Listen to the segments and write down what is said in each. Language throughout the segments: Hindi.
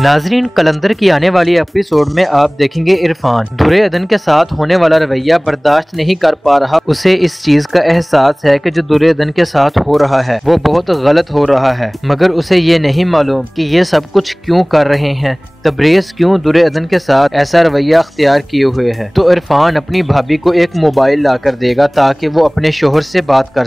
नाजरीन, कलंदर की आने वाली एपिसोड में आप देखेंगे इरफान। दुरे अदन के साथ होने वाला रवैया बर्दाश्त नहीं कर पा रहा। उसे इस चीज़ का एहसास है कि जो दुरे अदन के साथ हो रहा है, वो बहुत गलत हो रहा है। मगर उसे ये नहीं मालूम कि ये सब कुछ क्यों कर रहे हैं। तब्रेज क्यों दुरे अदन के साथ ऐसा रवैया अख्तियार किए हुए है? तो इरफान अपनी भाभी को एक मोबाइल ला कर देगा ताकि वो अपने शोहर से बात कर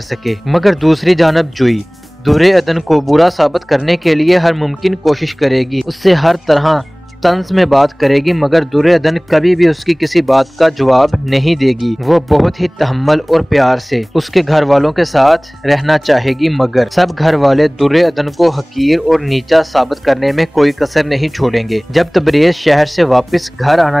सके। मगर दूसरी जानब जुई दुरे अदन को बुरा साबित करने के लिए हर मुमकिन कोशिश करेगी। उससे हर तरह तंज में बात करेगी, मगर दुर्योधन कभी भी उसकी किसी बात का जवाब नहीं देगी। वो बहुत ही तहमल और प्यार से उसके घर वालों के साथ रहना चाहेगी, मगर सब घर वाले दुर्योधन को हकीर और नीचा साबित करने में कोई कसर नहीं छोड़ेंगे। जब तबरेज शहर से वापस घर आना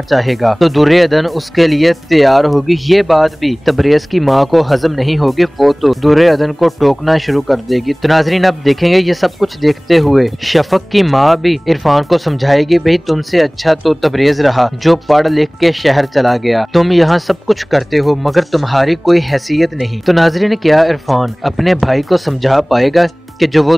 चाहेगा तो दुर्योधन उसके लिए तैयार होगी। ये बात भी तबरेज की माँ को हजम नहीं होगी, वो तो दुर्योधन को टोकना शुरू कर देगी। तो नाजरीन अब देखेंगे ये सब कुछ देखते हुए, शफक की माँ भी इरफान को समझाएगी, भाई तुमसे अच्छा तो तबरेज रहा, जो पढ़ लिख के शहर चला गया। तुम यहाँ सब कुछ करते हो, मगर तुम्हारी कोई हैसियत नहीं। तो नाजरी ने क्या इरफान अपने भाई को समझा पाएगा कि जो वो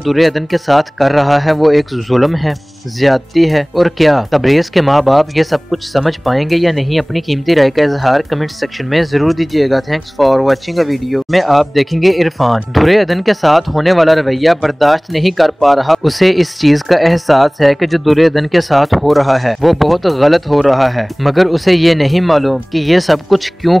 दुर्योधन के साथ कर रहा है, वो एक जुल्म है? ज्यादती है? और क्या? तबरेज के माँ बाप ये सब कुछ समझ पाएँगे या नहीं? अपनी कीमती राय का इजहार कमेंट सेक्शन में ज़रूर दीजिएगा। थैंक्स फॉर वॉचिंग वीडियो में आप देखेंगे इरफान। दुरे अदन के साथ होने वाला रवैया बर्दाश्त नहीं कर पा रहा। उसे इस चीज़ का एहसास है की जो दुरे अदन के साथ हो रहा है, वो बहुत गलत हो रहा है। मगर उसे ये नहीं मालूम की ये सब कुछ क्यूँ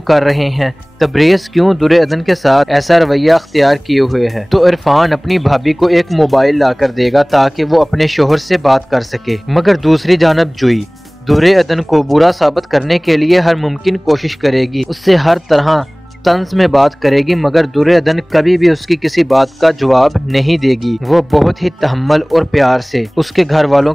कर रहे हैं। तब्रेज क्यों दुरे अदन के साथ ऐसा रवैया अख्तियार किए हुए है? तो इरफान अपनी भाभी को एक मोबाइल ला कर देगा ताकि वो अपने शोहर से बात कर सके। मगर दूसरी जानब जुई। दुरे अदन को बुरा साबित करने के लिए हर मुमकिन कोशिश करेगी। उससे हर तरह तंज में बात करेगी, मगर दुर्योधन कभी भी उसकी किसी बात का जवाब नहीं देगी। वो बहुत ही तहमल और प्यार से उसके घर वालों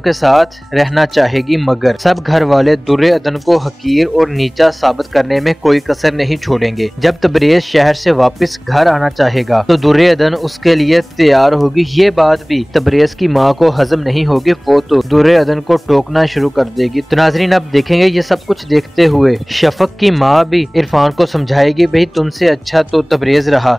के साथ रहना चाहेगी, मगर सब घर वाले दुर्योधन को हकीर और नीचा साबित करने में कोई कसर नहीं छोड़ेंगे। जब तबरेज शहर से वापस घर आना चाहेगा तो दुर्योधन उसके लिए तैयार होगी। ये बात भी तबरेज की माँ को हजम नहीं होगी, वो तो दुर्योधन को टोकना शुरू कर देगी। तो नाजरीन अब देखेंगे ये सब कुछ देखते हुए, शफक की माँ भी इरफान को समझाएगी, भाई तुमसे अच्छा तो तबरेज रहा,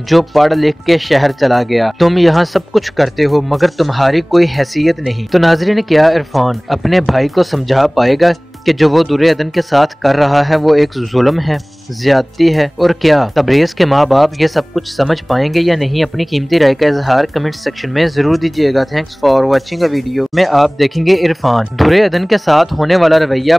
जो पढ़ लिख के शहर चला गया। तुम यहाँ सब कुछ करते हो, मगर तुम्हारी कोई हैसियत नहीं। तो नाजरी ने क्या इरफान अपने भाई को समझा पाएगा कि जो वो दुर्योधन के साथ कर रहा है, वो एक जुल्म है? ज्यादती है? और क्या? तबरेज के माँ बाप ये सब कुछ समझ पाएँगे या नहीं? अपनी कीमती राय का इजहार कमेंट सेक्शन में ज़रूर दीजिएगा। थैंक्स फॉर वॉचिंग वीडियो में आप देखेंगे इरफान। दुरे अदन के साथ होने वाला रवैया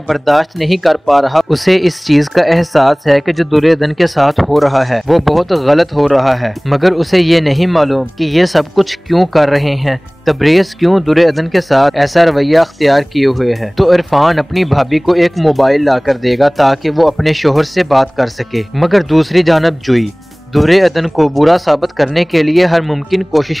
बर्दाश्त नहीं कर पा रहा। उसे इस चीज़ का एहसास है कि जो दुर्योधन के साथ हो रहा है, वो बहुत गलत हो रहा है। मगर उसे ये नहीं मालूम कि ये सब कुछ क्यों कर रहे हैं। तबरेज क्यों दुर्योधन के साथ ऐसा रवैया अख्तियार किए हुए है? तो इरफान अपनी भाभी को एक मोबाइल ला कर देगा ताकि वो अपने शोहर से बात कर सके। मगर दूसरी जानब जुई। दुरे अदन को बुरा साबित करने के लिए हर मुमकिन कोशिश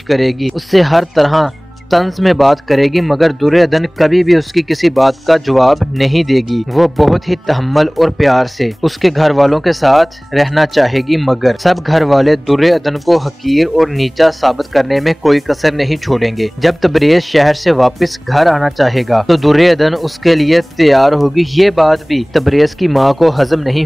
करेगी। उससे हर तरह तंज में बात करेगी, मगर दुर्योधन कभी भी उसकी किसी बात का जवाब नहीं देगी। वो बहुत ही तहमल और प्यार से उसके घर वालों के साथ रहना चाहेगी, मगर सब घर वाले दुर्योधन को हकीर और नीचा साबित करने में कोई कसर नहीं छोड़ेंगे। जब तबरेज शहर से वापस घर आना चाहेगा तो दुर्योधन उसके लिए तैयार होगी। ये बात भी तबरेज की माँ को हजम नहीं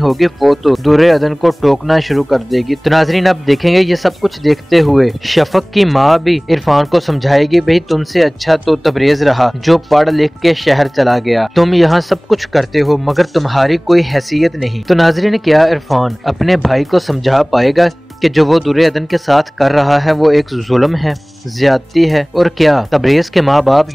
होगी, वो तो दुर्योधन को टोकना शुरू कर देगी। तो नाजरीन, अब देखेंगे ये सब कुछ देखते हुए, शफक की माँ भी इरफान को समझाएगी, भाई तुमसे अच्छा तो तबरेज रहा, जो पढ़ लिख के शहर चला गया। तुम यहाँ सब कुछ करते हो, मगर तुम्हारी कोई हैसियत नहीं। तो नाजरी ने क्या इरफान अपने भाई को समझा पाएगा कि जो वो दुर्योधन के साथ कर रहा है, वो एक जुल्म है? ज्यादती है? और क्या? तबरेज के माँ बाप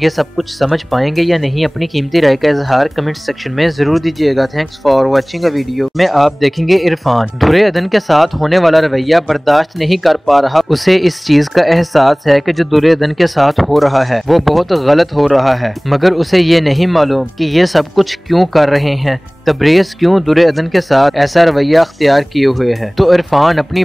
ये सब कुछ समझ पाएँगे या नहीं? अपनी कीमती राय का इजहार कमेंट सेक्शन में ज़रूर दीजिएगा। थैंक्स फॉर वॉचिंग वीडियो में आप देखेंगे इरफान। दुर्योधन के साथ होने वाला रवैया बर्दाश्त नहीं कर पा रहा। उसे इस चीज़ का एहसास है की जो दुर्योधन के साथ हो रहा है, वो बहुत गलत हो रहा है। मगर उसे ये नहीं मालूम की ये सब कुछ क्यूँ कर रहे हैं। तबरेज क्यों दुर्योधन के साथ ऐसा रवैया अख्तियार किए हुए है? तो इरफान अपनी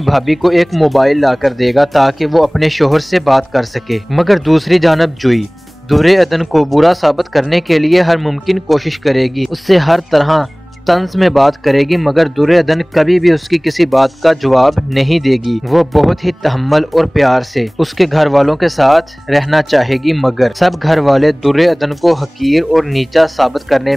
भाभी को एक मोबाइल ला कर देगा ताकि वो अपने शोहर से बात कर सके। मगर दूसरी जानब जुई। दुरे अदन को बुरा साबित करने के लिए हर मुमकिन कोशिश करेगी। उससे हर तरह तंज में बात करेगी, मगर दुर्योधन कभी भी उसकी किसी बात का जवाब नहीं देगी। वो बहुत ही तहमल और प्यार से उसके घर वालों के साथ रहना चाहेगी, मगर सब घर वाले दुर्योधन को हकीर और नीचा साबित करने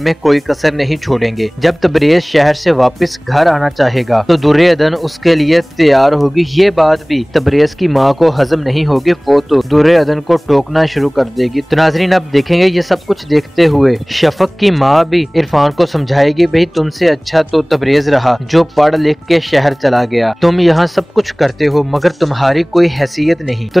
में कोई कसर नहीं छोड़ेंगे। जब तबरेज शहर से वापस घर आना चाहेगा तो दुर्योधन उसके लिए तैयार होगी। ये बात भी तबरेज की माँ को हजम नहीं होगी, वो तो दुर्योधन को टोकना शुरू कर देगी। तो नाजरीन, अब देखेंगे ये सब कुछ देखते हुए, शफक की माँ भी इरफान को समझाएगी, भाई तुमसे अच्छा तो तबरेज रहा, जो पढ़ लिख के शहर चला गया। तुम यहाँ सब कुछ करते हो, मगर तुम्हारी कोई हैसियत नहीं। तो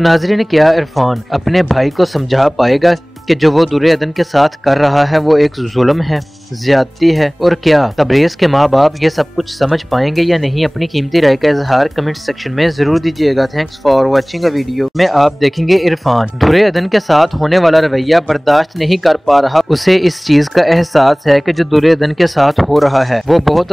नाजरी ने क्या इरफान अपने भाई को समझा पाएगा कि जो वो दुर्योधन के साथ कर रहा है, वो एक जुल्म है? ज्यादती है? और क्या? तबरेज के माँ बाप ये सब कुछ समझ पाएँगे या नहीं? अपनी कीमती राय का इजहार कमेंट सेक्शन में ज़रूर दीजिएगा। थैंक्स फॉर वॉचिंग वीडियो में आप देखेंगे इरफान। दुर्योधन के साथ होने वाला रवैया बर्दाश्त नहीं कर पा रहा। उसे इस चीज़ का एहसास है की जो दुर्योधन के साथ हो रहा है, वो बहुत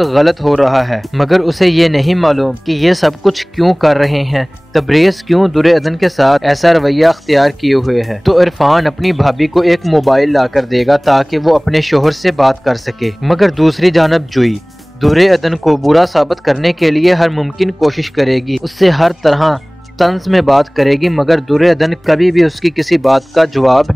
गलत हो रहा है। मगर उसे ये नहीं मालूम की ये सब कुछ क्यूँ कर रहे हैं। तब्रेज क्यों दुर्योधन के साथ ऐसा रवैया अख्तियार किए हुए है? तो इरफान अपनी भाभी को एक मोबाइल ला कर देगा ताकि वो अपने शोहर से बात कर सके। मगर दूसरी जानब जुई। दुरे अदन को बुरा साबित करने के लिए हर मुमकिन कोशिश करेगी। उससे हर तरह तंज में बात करेगी, मगर दुर्योधन कभी भी उसकी किसी बात का जवाब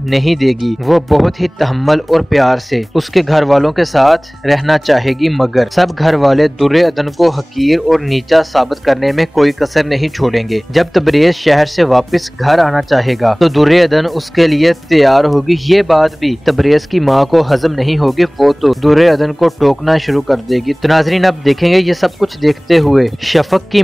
नहीं देगी। वो बहुत ही तहमल और प्यार से उसके घर वालों के साथ रहना चाहेगी, मगर सब घर वाले दुर्योधन को हकीर और नीचा साबित करने में कोई कसर नहीं छोड़ेंगे। जब तबरेज शहर से वापस घर आना चाहेगा तो दुर्योधन उसके लिए तैयार होगी। ये बात भी तबरेज की माँ को हजम नहीं होगी, वो तो दुर्योधन को टोकना शुरू कर देगी। तो नाजरीन, अब देखेंगे ये सब कुछ देखते हुए, शफक की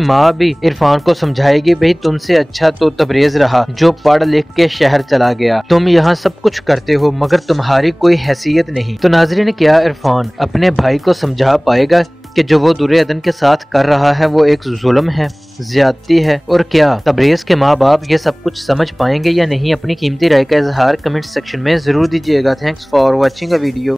माँ भी इरफान को समझाएगी, भाई तुमसे अच्छा तो तबरेज रहा, जो पढ़ लिख के शहर चला गया। तुम यहाँ सब कुछ करते हो, मगर तुम्हारी कोई हैसियत नहीं। तो नाजरी ने क्या इरफान अपने भाई को समझा पाएगा कि जो वो दुर्योधन के साथ कर रहा है, वो एक जुल्म है? ज्यादती है? और क्या? तबरेज के माँ बाप ये सब कुछ समझ पाएँगे या नहीं? अपनी कीमती राय का इजहार कमेंट सेक्शन में ज़रूर दीजिएगा। थैंक्स फॉर वॉचिंग वीडियो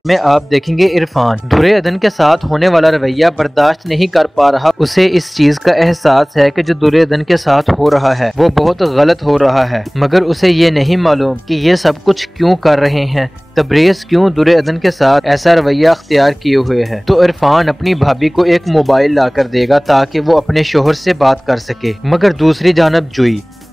में आप देखेंगे इरफान। दुर्योधन के साथ होने वाला रवैया बर्दाश्त नहीं कर पा रहा। उसे इस चीज़ का एहसास है की जो दुर्योधन के साथ हो रहा है, वो बहुत गलत हो रहा है। मगर उसे ये नहीं मालूम की ये सब कुछ क्यूँ कर रहे हैं। तबरेज क्यों दुर्योधन के साथ ऐसा रवैया अख्तियार किए हुए है? तो इरफान अपनी भाभी को एक मोबाइल ला कर देगा ताकि वो अपने शोहर से बात कर सके। मगर दूसरी जानब जुई।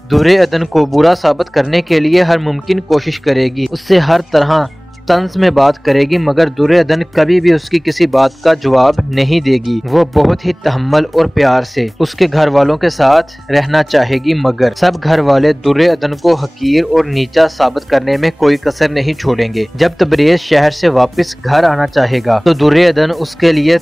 दुरे अदन को बुरा साबित करने के लिए हर मुमकिन कोशिश करेगी। उससे हर तरह तंज में बात करेगी, मगर दुर्योधन कभी भी उसकी किसी बात का जवाब नहीं देगी। वो बहुत ही तहमल और प्यार से उसके घर वालों के साथ रहना चाहेगी, मगर सब घर वाले दुर्योधन को हकीर और नीचा साबित करने में कोई कसर नहीं छोड़ेंगे। जब तबरेज शहर से वापस घर आना चाहेगा तो दुर्योधन उसके लिए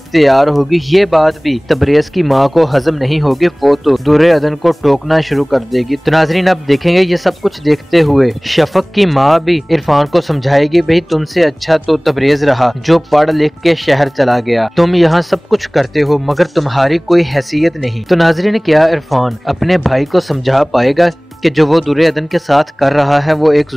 तैयार होगी। ये बात भी तबरेज की माँ को हजम नहीं होगी, वो तो दुर्योधन को टोकना शुरू कर देगी। तो नाजरीन अब देखेंगे ये सब कुछ देखते हुए, शफक की माँ भी इरफान को समझाएगी, भाई तुमसे अच्छा तो तबरेज रहा, जो पढ़ लिख के शहर चला गया। तुम यहाँ सब कुछ करते हो, मगर तुम्हारी कोई हैसियत नहीं। तो नाजरी ने क्या इरफान अपने भाई को समझा पाएगा कि जो वो दुर्योधन के साथ कर रहा है, वो एक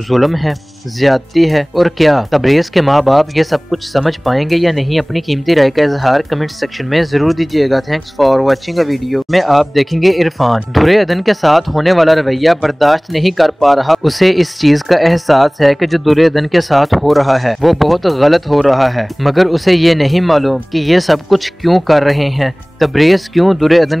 जुल्म है? ज्यादती है? और क्या? तबरेज के माँ बाप ये सब कुछ समझ पाएँगे या नहीं? अपनी कीमती राय का इजहार कमेंट सेक्शन में ज़रूर दीजिएगा। थैंक्स फॉर वॉचिंग वीडियो में आप देखेंगे इरफान। दुर्योधन के साथ होने वाला रवैया बर्दाश्त नहीं कर पा रहा। उसे इस चीज़ का एहसास है की जो दुर्योधन के साथ हो रहा है, वो बहुत गलत हो रहा है। मगर उसे ये नहीं मालूम की ये सब कुछ क्यूँ कर रहे हैं। तबरेज क्यों दुर्योधन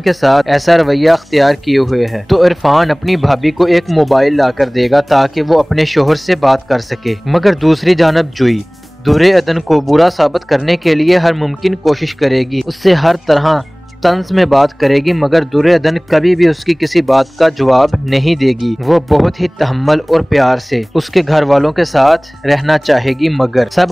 के साथ ऐसा रवैया अख्तियार किए हुए है? तो इरफान अपनी भाभी को एक मोबाइल ला कर देगा ताकि वो अपने शोहर से बात कर सके। मगर दूसरी जानब जुई। दुरे अदन को बुरा साबित करने के लिए हर मुमकिन कोशिश करेगी। उससे हर तरह तंज में बात करेगी, मगर दुर्योधन कभी भी उसकी किसी बात का जवाब नहीं देगी। वो बहुत ही तहमल और प्यार से उसके घर वालों के साथ रहना चाहेगी, मगर सब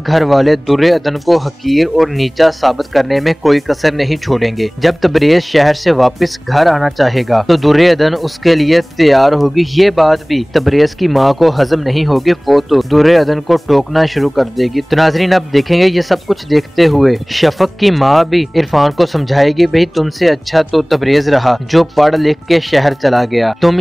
घर वाले दुर्योधन को हकीर और नीचा साबित करने में कोई कसर नहीं छोड़ेंगे। जब तबरेज शहर से वापस घर आना चाहेगा तो दुर्योधन उसके लिए तैयार होगी। ये बात भी तबरेज की माँ को हजम नहीं होगी, वो तो दुर्योधन को टोकना शुरू कर देगी। तो नाजरीन, अब देखेंगे ये सब कुछ देखते हुए, शफक की माँ भी इरफान को समझाएगी, भाई तुमसे अच्छा तो तबरेज रहा, जो पढ़ लिख के शहर चला गया। तुम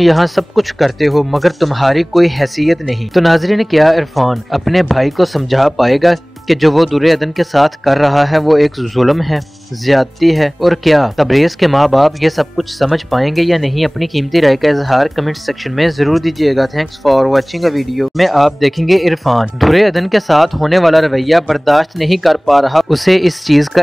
यहाँ सब कुछ करते हो, मगर तुम्हारी कोई हैसियत नहीं। तो नाजरी ने क्या इरफान अपने भाई को समझा पाएगा कि जो वो दुर्योधन के साथ कर रहा है, वो एक जुल्म है? ज्यादती है? और क्या? तबरेज के माँ बाप ये सब कुछ समझ पाएँगे या नहीं? अपनी कीमती राय का इजहार कमेंट सेक्शन में ज़रूर दीजिएगा। थैंक्स फॉर वॉचिंग वीडियो में आप देखेंगे इरफान। दुरे अदन के साथ होने वाला रवैया बर्दाश्त नहीं कर पा रहा। उसे इस चीज़ का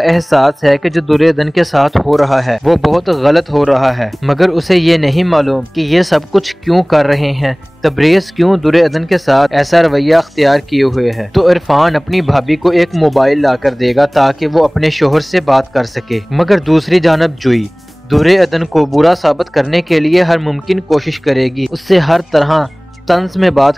एहसास है की जो दुरे अदन के साथ हो रहा है, वो बहुत गलत हो रहा है। मगर उसे ये नहीं मालूम की ये सब कुछ क्यूँ कर रहे हैं। तब्रेज क्यों दुरे अदन के साथ ऐसा रवैया अख्तियार किए हुए है? तो इरफान अपनी भाभी को एक मोबाइल ला कर देगा ताकि वो अपने शोहर से बात कर सके। मगर दूसरी जानब जुई। दुरे अदन को बुरा साबित करने के लिए हर मुमकिन कोशिश करेगी। उससे हर तरह तंज में बात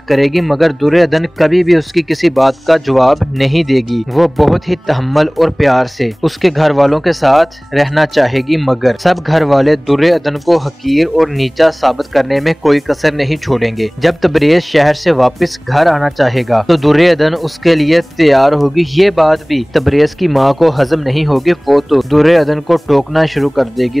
करेगी, मगर दुर्योधन कभी भी उसकी किसी बात का जवाब नहीं देगी। वो बहुत ही तहमल और प्यार से उसके घर वालों के साथ रहना चाहेगी, मगर सब घर वाले दुर्योधन को हकीर और नीचा साबित करने में कोई कसर नहीं छोड़ेंगे। जब तबरेज शहर से वापस घर आना चाहेगा तो दुर्योधन उसके लिए तैयार होगी। ये बात भी तबरेज की माँ को हजम नहीं होगी, वो तो दुर्योधन को टोकना शुरू कर देगी।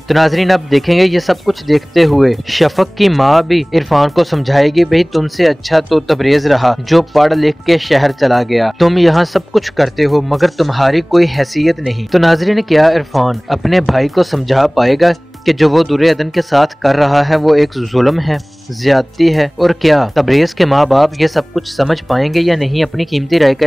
तो नाजरीन अब देखेंगे ये सब कुछ देखते हुए, शफक की माँ भी इरफान को समझाएगी, भाई तुमसे अच्छा तो तबरेज रहा, जो पढ़ लिख के शहर चला गया। तुम यहाँ सब कुछ करते हो, मगर तुम्हारी कोई हैसियत नहीं। तो नाजरी ने क्या इरफान अपने भाई को समझा पाएगा कि जो वो दुर्योधन के साथ कर रहा है, वो एक जुल्म है? ज्यादती है? और क्या? तबरेज के माँ बाप ये सब कुछ समझ पाएँगे या नहीं? अपनी कीमती राय का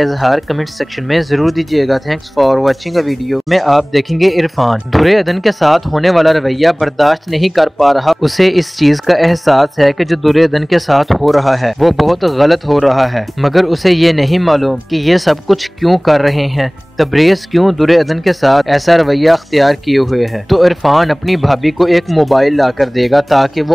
इजहार कमेंट सेक्शन में ज़रूर दीजिएगा। थैंक्स फॉर वॉचिंग वीडियो में आप देखेंगे इरफान। दुरे अदन के साथ होने वाला रवैया बर्दाश्त नहीं कर पा रहा। उसे इस चीज़ का एहसास है कि जो दुरे अदन के साथ हो रहा है, वो बहुत गलत हो रहा है। मगर उसे ये नहीं मालूम कि ये सब कुछ क्यों कर रहे हैं। तबरेज क्यों दुरे अदन के साथ ऐसा रवैया अख्तियार किए हुए है? तो इरफान अपनी भाभी को एक मोबाइल ला कर देगा ताकि वो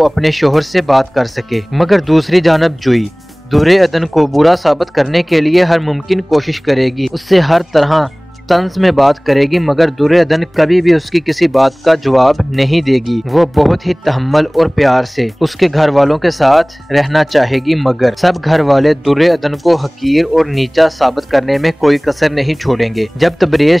अपने शोहर से बात कर सके। मगर दूसरी जानब जुई। दुरे अदन को बुरा साबित करने के लिए हर मुमकिन कोशिश करेगी। उससे हर तरह तंज में बात करेगी, मगर दुर्योधन कभी भी उसकी किसी बात का जवाब नहीं देगी। वो बहुत ही तहमल और प्यार से उसके घर वालों के साथ रहना चाहेगी, मगर सब घर वाले दुर्योधन को हकीर और नीचा साबित करने में कोई कसर नहीं छोड़ेंगे। जब तबरेज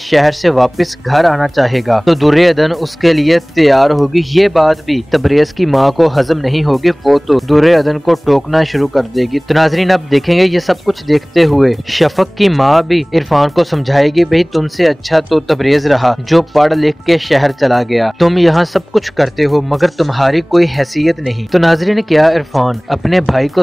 शहर से वापस घर आना चाहेगा तो दुर्योधन उसके लिए तैयार होगी। ये बात भी तबरेज की माँ को हजम नहीं होगी, वो तो दुर्योधन को टोकना शुरू कर देगी। तो नाजरीन, अब देखेंगे ये सब कुछ देखते हुए, शफक की माँ भी इरफान को समझाएगी, भाई तुमसे अच्छा तो तबरेज रहा, जो पढ़ लिख के शहर चला गया। तुम यहाँ सब कुछ करते हो, मगर तुम्हारी कोई हैसियत नहीं। तो नाजरी ने क्या इरफान अपने भाई को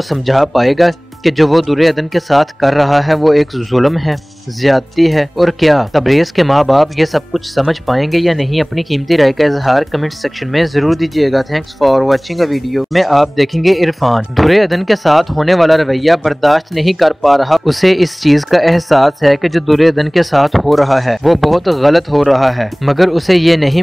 समझा पाएगा कि जो वो दुर्योधन के साथ कर रहा है, वो एक जुल्म है? ज्यादती है? और क्या? तबरेज के माँ बाप ये सब कुछ समझ पाएँगे या नहीं? अपनी कीमती राय का इजहार कमेंट सेक्शन में ज़रूर दीजिएगा। थैंक्स फॉर वॉचिंग वीडियो में आप देखेंगे इरफान। दुरे अदन के साथ होने वाला रवैया बर्दाश्त नहीं कर पा रहा। उसे इस चीज़ का एहसास है कि जो दुरे अदन के साथ हो रहा है, वो बहुत गलत हो रहा है। मगर उसे ये नहीं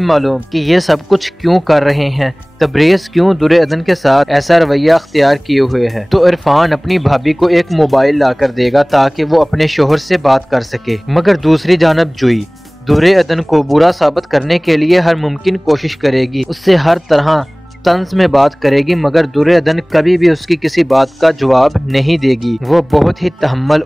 मालूम कि ये सब कुछ क्यों कर रहे हैं। तबरेज क्यों दुरे अदन के साथ ऐसा रवैया अख्तियार किए हुए है? तो इरफान अपनी भाभी को एक मोबाइल ला कर देगा ताकि वो अपने शोहर से बात कर सके। मगर दूसरी जानब जुई। दुरे अदन को बुरा साबित करने के लिए हर मुमकिन कोशिश करेगी। उससे हर तरह तंज में बात करेगी, मगर दुर्योधन कभी भी उसकी किसी बात का जवाब नहीं देगी। वो बहुत ही तहमल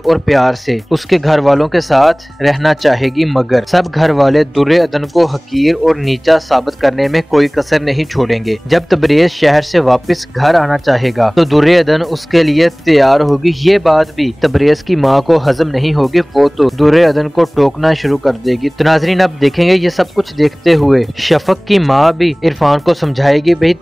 और प्यार से उसके घर वालों के साथ रहना चाहेगी, मगर सब घर वाले दुर्योधन को हकीर और नीचा साबित करने में कोई कसर नहीं छोड़ेंगे। जब तबरेज शहर से वापस घर आना चाहेगा तो दुर्योधन उसके लिए तैयार होगी। ये बात भी तबरेज की माँ को हजम नहीं होगी, वो तो दुर्योधन को टोकना शुरू कर देगी। तो नाजरीन अब देखेंगे ये सब कुछ देखते हुए, शफक की माँ भी इरफान को समझाएगी, भाई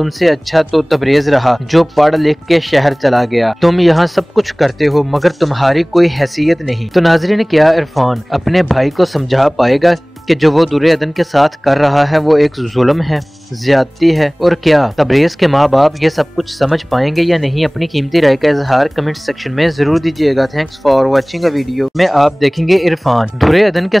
तुमसे अच्छा तो तबरेज रहा, जो पढ़ लिख के शहर चला गया। तुम यहाँ सब कुछ करते हो, मगर तुम्हारी कोई हैसियत नहीं। तो नाजरी ने क्या इरफान अपने भाई को समझा पाएगा कि जो वो दुर्योधन के साथ कर रहा है, वो एक जुल्म है? ज्यादती है? और क्या? तबरेज के माँ बाप ये सब कुछ समझ पाएँगे या नहीं? अपनी कीमती राय का इजहार कमेंट सेक्शन में ज़रूर दीजिएगा। थैंक्स फॉर वॉचिंग वीडियो में आप देखेंगे इरफान। दुरे अदन के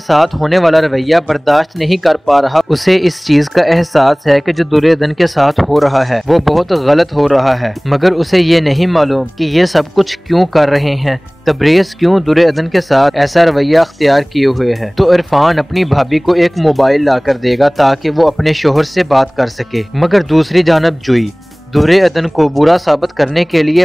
साथ होने वाला रवैया बर्दाश्त नहीं कर पा रहा। उसे इस चीज़ का एहसास है कि जो दुर्योधन के साथ हो रहा है, वो बहुत गलत हो रहा है। मगर उसे ये नहीं मालूम कि ये सब कुछ क्यों कर रहे हैं। तबरेज क्यों दुर्योधन के साथ ऐसा रवैया अख्तियार किए हुए है? तो इरफान अपनी भाभी को एक मोबाइल ला कर देगा ताकि वो अपने शोहर से बात कर सके। मगर दूसरी जानब जुई। दुरे अदन को बुरा साबित करने के लिए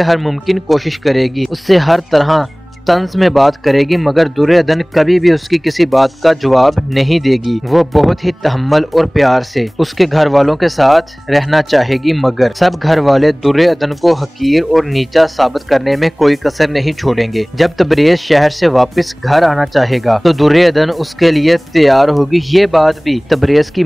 हर मुमकिन कोशिश करेगी। उससे हर तरह तंज में बात करेगी, मगर दुर्योधन कभी भी उसकी किसी बात का जवाब नहीं देगी। वो बहुत ही तहमल और प्यार से उसके घर वालों के साथ रहना चाहेगी, मगर सब घर वाले दुर्योधन को हकीर और नीचा साबित करने में कोई कसर नहीं छोड़ेंगे। जब तबरेज शहर से वापस घर आना चाहेगा तो दुर्योधन उसके लिए तैयार होगी। ये बात भी तबरेज की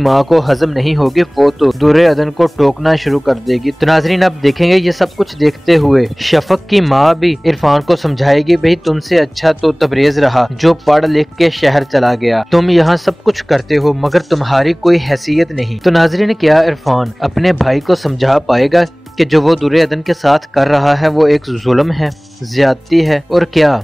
माँ को हजम नहीं होगी, वो तो दुर्योधन को टोकना शुरू कर देगी। तो नाजरीन अब देखेंगे ये सब कुछ देखते हुए, शफक की माँ भी इरफान को समझाएगी, भाई तुमसे अच्छा तो तबरेज रहा, जो पढ़ लिख के शहर चला गया। तुम यहाँ सब कुछ करते हो, मगर तुम्हारी कोई हैसियत नहीं। तो नाजरी ने क्या इरफान अपने भाई को समझा पाएगा कि जो वो दुर्योधन के साथ कर रहा है, वो एक जुल्म है? ज्यादती है? और क्या?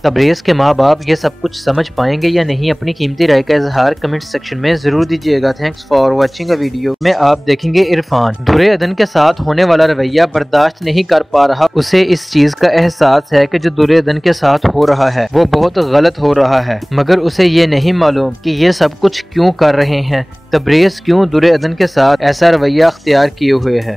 तबरेज के माँ बाप ये सब कुछ समझ पाएँगे या नहीं? अपनी कीमती राय का इजहार कमेंट सेक्शन में ज़रूर दीजिएगा। थैंक्स फॉर वॉचिंग वीडियो में आप देखेंगे इरफान। दुर्योधन के साथ होने वाला रवैया बर्दाश्त नहीं कर पा रहा। उसे इस चीज़ का एहसास है कि जो दुर्योधन के साथ हो रहा है, वो बहुत गलत हो रहा है। मगर उसे ये नहीं मालूम कि ये सब कुछ क्यों कर रहे हैं। तब्रेज क्यों दुर्योधन के साथ ऐसा रवैया अख्तियार किए हुए है?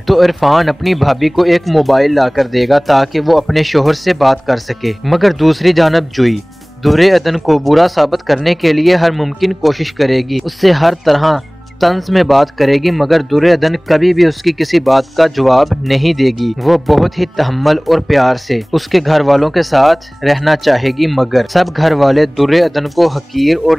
तो इरफान अपनी भाभी को एक मोबाइल ला कर देगा ताकि वो अपने शोहर से बात कर सके। मगर दूसरी जानब जुई। दुरे अदन को बुरा साबित करने के लिए हर मुमकिन कोशिश करेगी। उससे हर तरह तंज में बात करेगी, मगर दुर्योधन कभी भी उसकी किसी बात का जवाब नहीं देगी। वो बहुत ही तहमल और प्यार से उसके घर वालों के साथ रहना चाहेगी, मगर सब घर वाले दुर्योधन को हकीर और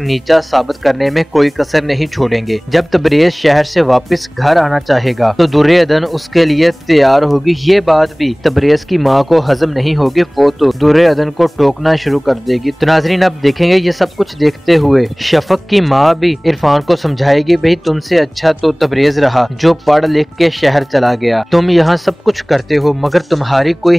नीचा साबित करने में कोई कसर नहीं छोड़ेंगे। जब तबरेज शहर से वापस घर आना चाहेगा तो दुर्योधन उसके लिए तैयार होगी। ये बात भी तबरेज की माँ को हजम नहीं होगी, वो तो दुर्योधन को टोकना शुरू कर देगी। तो नाजरीन, अब देखेंगे ये सब कुछ देखते हुए, शफक की माँ भी इरफान को समझाएगी, भाई तुमसे अच्छा तो तबरेज रहा, जो पढ़ लिख के शहर चला गया। तुम यहाँ सब कुछ करते हो, मगर तुम्हारी कोई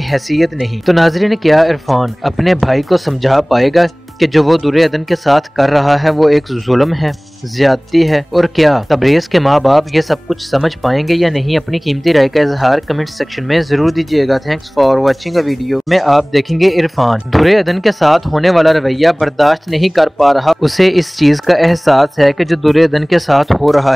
हैसियत नहीं। तो नाजरी ने क्या इरफान अपने भाई को समझा पाएगा कि जो वो दुर्योधन के साथ कर रहा है, वो एक जुल्म है? ज्यादती है? और क्या? तबरेज के माँ बाप ये सब कुछ समझ पाएँगे या नहीं? अपनी कीमती राय का इजहार कमेंट सेक्शन में ज़रूर दीजिएगा। थैंक्स फॉर वॉचिंग वीडियो में आप देखेंगे इरफान। दुर्योधन के साथ होने वाला रवैया बर्दाश्त नहीं कर पा रहा। उसे इस चीज़ का एहसास है कि जो दुर्योधन के साथ हो रहा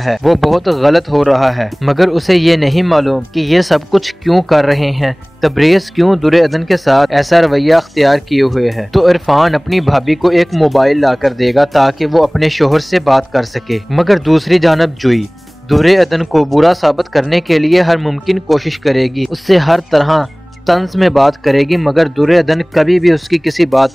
है, वो बहुत गलत हो रहा है। मगर उसे ये नहीं मालूम कि ये सब कुछ क्यों कर रहे हैं। तबरेज क्यों दुर्योधन के साथ ऐसा रवैया अख्तियार किए हुए है? तो इरफान अपनी भाभी को एक मोबाइल ला कर देगा ताकि वो अपने शोहर से बात कर सके। मगर दूसरी जानब जुई। दुरे अदन को बुरा साबित करने के लिए हर मुमकिन कोशिश करेगी। उससे हर तरह तंज में बात करेगी, मगर दुर्योधन कभी भी उसकी किसी बात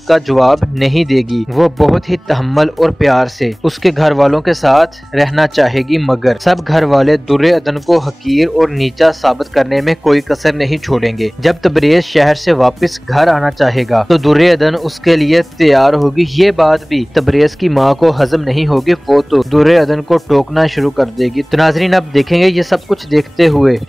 का जवाब नहीं देगी। वो बहुत ही तहमल और प्यार से उसके घर वालों के साथ रहना चाहेगी, मगर सब घर वाले दुर्योधन को हकीर और नीचा साबित करने में कोई कसर नहीं छोड़ेंगे। जब तबरेज शहर से वापस घर आना चाहेगा तो दुर्योधन उसके लिए तैयार होगी। ये बात भी तबरेज की माँ को हजम नहीं होगी, वो तो दुर्योधन को टोकना शुरू कर देगी। तो नाजरीन, अब देखेंगे ये सब कुछ देखते हुए,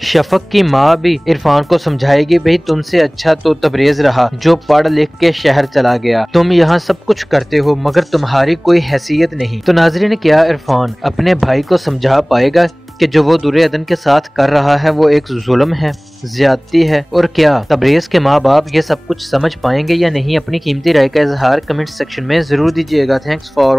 शफक की माँ भी इरफान को समझाएगी, भाई तुमसे अच्छा तो तबरेज रहा, जो पढ़ लिख के शहर चला गया। तुम यहाँ सब कुछ करते हो, मगर तुम्हारी कोई हैसियत नहीं। तो नाजरी ने क्या इरफान अपने भाई को समझा पाएगा कि जो वो दुर्योधन के साथ कर रहा है, वो एक जुल्म है? ज्यादती है? और क्या? तबरेज के माँ बाप ये सब कुछ समझ पाएँगे या नहीं? अपनी कीमती राय का इजहार कमेंट सेक्शन में ज़रूर दीजिएगा। थैंक्स फॉर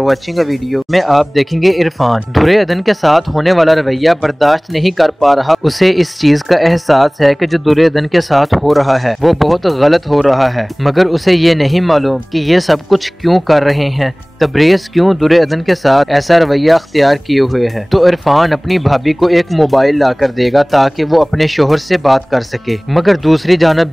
वॉचिंग वीडियो में आप देखेंगे इरफान। दुर्योधन के साथ होने वाला रवैया बर्दाश्त नहीं कर पा रहा। उसे इस चीज़ का एहसास है की जो दुर्योधन के साथ हो रहा है, वो बहुत गलत हो रहा है। मगर उसे ये नहीं मालूम की ये सब कुछ क्यूँ कर रहे हैं। तबरेज क्यों दुर्योधन के साथ ऐसा रवैया अख्तियार किए हुए है? तो इरफान अपनी भाभी को एक मोबाइल ला कर देगा ताकि वो अपने शोहर से बात कर सके। मगर दूसरी जानब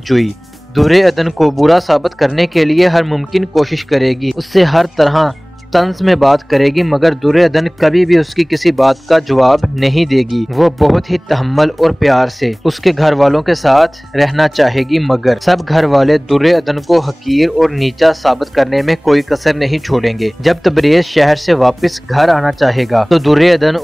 जुई। दुरे अदन को बुरा साबित करने के लिए हर मुमकिन कोशिश करेगी। उससे हर तरह तंज में बात करेगी, मगर दुर्योधन कभी भी उसकी किसी बात का जवाब नहीं देगी। वो बहुत ही तहमल और प्यार से उसके घर वालों के साथ रहना चाहेगी, मगर सब घर वाले दुर्योधन को हकीर और नीचा साबित करने में कोई कसर नहीं छोड़ेंगे। जब तबरेज शहर से वापस घर आना चाहेगा तो दुर्योधन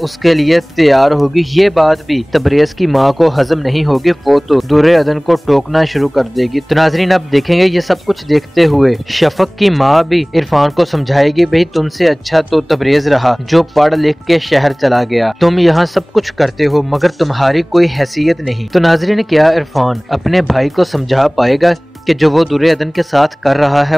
उसके लिए तैयार होगी। ये बात भी तबरेज की माँ को हजम नहीं होगी, वो तो दुर्योधन को टोकना शुरू कर देगी। तो नाजरीन अब देखेंगे ये सब कुछ देखते हुए, शफक की माँ भी इरफान को समझाएगी, भाई तुमसे अच्छा तो तबरेज रहा, जो पढ़ लिख के शहर चला गया। तुम यहाँ सब कुछ करते हो, मगर तुम्हारी कोई हैसियत नहीं। तो नाजरी ने क्या इरफान अपने भाई को समझा पाएगा कि जो वो दुर्योधन के साथ कर रहा है,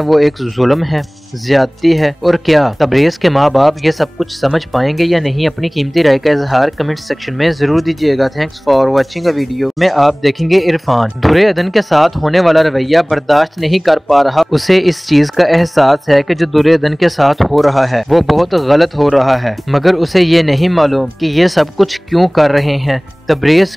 वो एक जुल्म है? ज्यादती है? और क्या? तबरेज के माँ बाप ये सब कुछ समझ पाएँगे या नहीं? अपनी कीमती राय का इजहार कमेंट सेक्शन में ज़रूर दीजिएगा। थैंक्स फॉर वॉचिंग वीडियो में आप देखेंगे इरफान। दुरे अदन के साथ होने वाला रवैया बर्दाश्त नहीं कर पा रहा। उसे इस चीज़ का एहसास है की जो दुरे अदन के साथ हो रहा है, वो बहुत गलत हो रहा है। मगर उसे ये नहीं मालूम की ये सब कुछ क्यूँ कर रहे हैं। तब्रेज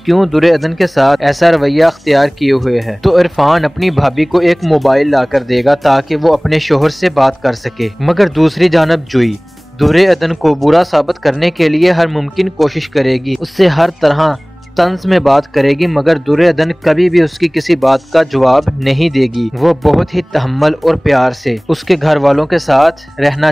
क्यों दुरे अदन के साथ ऐसा रवैया अख्तियार किए हुए है? तो इरफान अपनी भाभी को एक मोबाइल ला कर देगा ताकि वो अपने शोहर से बात कर सके। मगर दूसरी जानब जुई। दुरे अदन को बुरा साबित करने के लिए हर मुमकिन कोशिश करेगी। उससे हर तरह तंज में बात करेगी, मगर दुर्योधन कभी भी उसकी किसी बात का जवाब नहीं देगी। वो बहुत ही तहमल और प्यार से उसके घर वालों के साथ रहना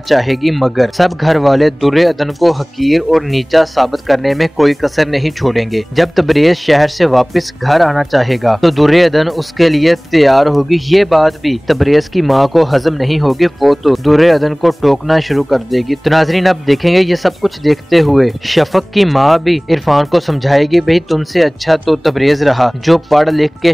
चाहेगी, मगर सब घर वाले दुर्योधन को हकीर और नीचा साबित करने में कोई कसर नहीं छोड़ेंगे। जब तबरेज शहर से वापस घर आना चाहेगा तो दुर्योधन उसके लिए तैयार होगी। ये बात भी तबरेज की माँ को हजम नहीं होगी, वो तो दुर्योधन को टोकना शुरू कर देगी। तो नाजरीन, अब देखेंगे ये सब कुछ देखते हुए, शफक की माँ भी इरफान को समझाएगी, भाई तुमसे अच्छा तो तबरेज रहा, जो पढ़ लिख के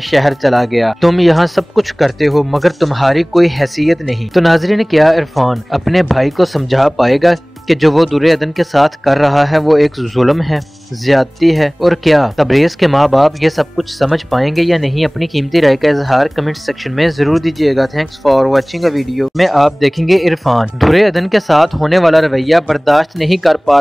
शहर चला गया। तुम यहाँ सब कुछ करते हो, मगर तुम्हारी कोई हैसियत नहीं। तो नाजरी ने क्या इरफान अपने भाई को समझा पाएगा कि जो वो दुर्योधन के साथ कर रहा है, वो एक जुल्म है? ज्यादती है? और क्या? तबरेज के माँ बाप ये सब कुछ समझ पाएँगे या नहीं? अपनी कीमती राय का इजहार कमेंट सेक्शन में ज़रूर दीजिएगा। थैंक्स फॉर वॉचिंग वीडियो में आप देखेंगे इरफान। दुरे अदन के साथ होने वाला रवैया बर्दाश्त नहीं कर पा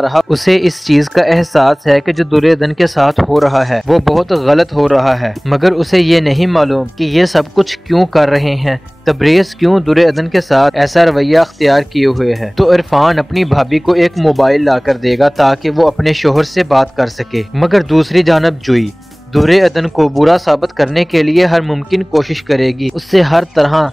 रहा। उसे इस चीज़ का एहसास है कि जो दुरे अदन के साथ हो रहा है, वो बहुत गलत हो रहा है। मगर उसे ये नहीं मालूम कि ये सब कुछ क्यों कर रहे हैं। तबरेज क्यों दुरे अदन के साथ ऐसा रवैया अख्तियार किए हुए है? तो इरफान अपनी भाभी को एक मोबाइल ला कर देगा ताकि वो अपने शोहर से बात कर सके। मगर दूसरी जानब जुई। दुरे अदन को बुरा साबित करने के लिए हर मुमकिन कोशिश करेगी। उससे हर तरह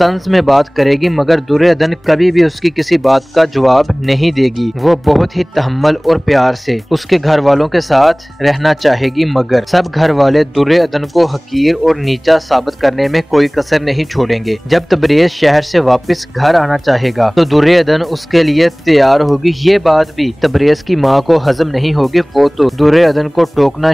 तंज में बात करेगी, मगर दुर्योधन कभी भी उसकी किसी बात का जवाब नहीं देगी। वो बहुत ही तहमल और प्यार से उसके घर वालों के साथ रहना चाहेगी, मगर सब घर वाले दुर्योधन को हकीर और नीचा साबित करने में कोई कसर नहीं छोड़ेंगे। जब तबरेज शहर से वापस घर आना चाहेगा तो दुर्योधन उसके लिए तैयार होगी। ये बात भी तबरेज की माँ को हजम नहीं होगी, वो तो दुर्योधन को टोकना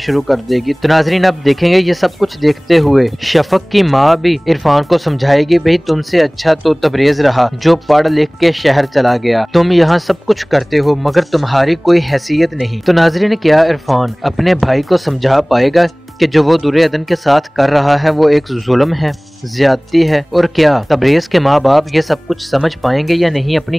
शुरू कर देगी। तो नाजरीन, अब देखेंगे ये सब कुछ देखते हुए, शफक की माँ भी इरफान को समझाएगी, भाई तुमसे अच्छा तो तबरेज रहा, जो पढ़ लिख के शहर चला गया। तुम यहाँ सब कुछ करते हो, मगर तुम्हारी कोई हैसियत नहीं। तो नाजरी ने क्या इरफान अपने भाई को समझा पाएगा कि जो वो दुर्योधन के साथ कर रहा है, वो एक जुल्म है? ज्यादती है? और क्या? तबरेज के माँ बाप ये सब कुछ समझ पाएँगे या नहीं? अपनी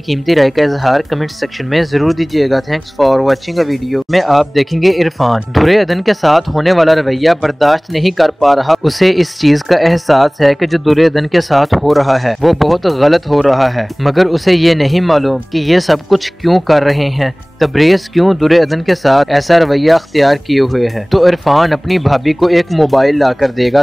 कीमती राय का इजहार कमेंट सेक्शन में ज़रूर दीजिएगा। थैंक्स फॉर वॉचिंग वीडियो में आप देखेंगे इरफान। दुरे अदन के साथ होने वाला रवैया बर्दाश्त नहीं कर पा रहा। उसे इस चीज़ का एहसास है की जो दुरे अदन के साथ हो रहा है, वो बहुत गलत हो रहा है। मगर उसे ये नहीं मालूम की ये सब कुछ क्यूँ कर रहे हैं। तबरेज क्यों दुरे अदन के साथ ऐसा रवैया अख्तियार किए हुए है? तो इरफान अपनी भाभी को एक मोबाइल ला कर देगा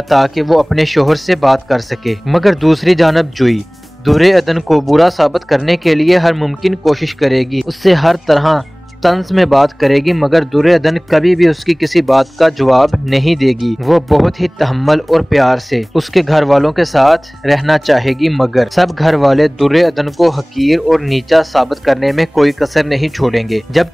ताकि वो अपने शोहर से बात कर सके। मगर दूसरी जानब जुई। दुरे अदन को बुरा साबित करने के लिए हर मुमकिन कोशिश करेगी। उससे हर तरह तंज में बात करेगी, मगर दुर्योधन कभी भी उसकी किसी बात का जवाब नहीं देगी। वो बहुत ही तहमल और प्यार से उसके घर वालों के साथ रहना चाहेगी, मगर सब घर वाले दुर्योधन को हकीर और नीचा साबित करने में कोई कसर नहीं छोड़ेंगे। जब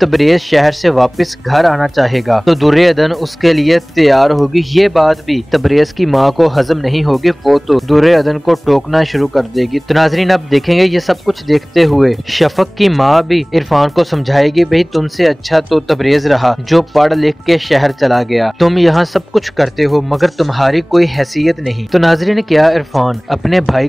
तबरेज शहर से वापस घर आना चाहेगा तो दुर्योधन उसके लिए तैयार होगी। ये बात भी तबरेज की माँ को हजम नहीं होगी, वो तो दुर्योधन को टोकना शुरू कर देगी। तो नाजरीन, अब देखेंगे ये सब कुछ देखते हुए, शफक की माँ भी इरफान को समझाएगी, भाई तुमसे अच्छा तो तबरेज रहा, जो पढ़ लिख के शहर चला गया। तुम यहाँ सब कुछ करते हो, मगर तुम्हारी कोई हैसियत नहीं। तो नाजरी ने क्या इरफान अपने भाई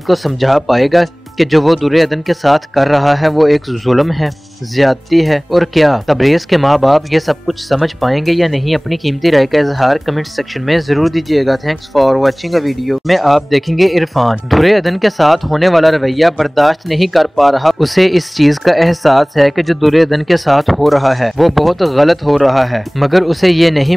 को समझा पाएगा कि जो वो दुर्योधन के साथ कर रहा है, वो एक जुल्म है? ज्यादती है? और क्या? तबरेज के माँ बाप ये सब कुछ समझ पाएँगे या नहीं? अपनी कीमती राय का इजहार कमेंट सेक्शन में ज़रूर दीजिएगा। थैंक्स फॉर वॉचिंग वीडियो में आप देखेंगे इरफान। दुरे अदन के साथ होने वाला रवैया बर्दाश्त नहीं कर पा रहा। उसे इस चीज़ का एहसास है कि जो दुर्योधन के साथ हो रहा है, वो बहुत गलत हो रहा है। मगर उसे ये नहीं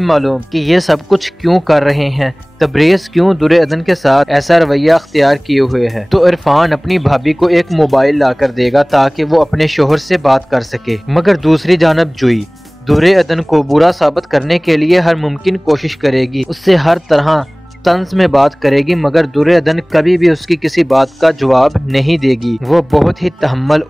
मालूम कि ये सब कुछ क्यों कर रहे हैं। तबरेज क्यों दुर्योधन के साथ ऐसा रवैया अख्तियार किए हुए है? तो इरफान अपनी भाभी को एक मोबाइल ला कर देगा ताकि वो अपने शोहर से बात कर सके। मगर दूसरी जानब जुई। दुरे अदन को बुरा साबित करने के लिए हर मुमकिन कोशिश करेगी। उससे हर तरह तंज में बात करेगी, मगर दुर्योधन कभी भी उसकी किसी बात का जवाब नहीं देगी। वो बहुत ही तहमल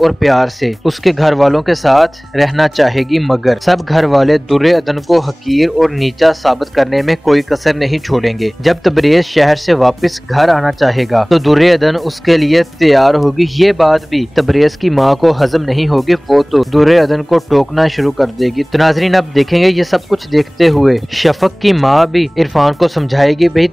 और प्यार से उसके घर वालों के साथ रहना चाहेगी, मगर सब घर वाले दुर्योधन को हकीर और नीचा साबित करने में कोई कसर नहीं छोड़ेंगे। जब तबरेज शहर से वापस घर आना चाहेगा तो दुर्योधन उसके लिए तैयार होगी। ये बात भी तबरेज की माँ को हजम नहीं होगी, वो तो दुर्योधन को टोकना शुरू कर देगी। तो नाजरीन, अब देखेंगे ये सब कुछ देखते हुए, शफक की माँ भी इरफान को समझाएगी, भाई